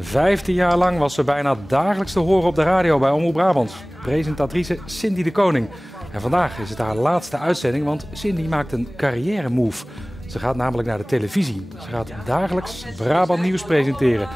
Vijftien jaar lang was ze bijna dagelijks te horen op de radio bij Omroep Brabant. Presentatrice Cindy de Koning. En vandaag is het haar laatste uitzending, want Cindy maakt een carrière move. Ze gaat namelijk naar de televisie. Ze gaat dagelijks Brabant Nieuws presenteren.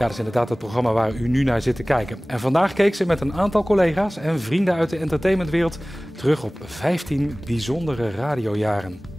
Ja, dat is inderdaad het programma waar u nu naar zit te kijken. En vandaag keek ze met een aantal collega's en vrienden uit de entertainmentwereld terug op 15 bijzondere radiojaren.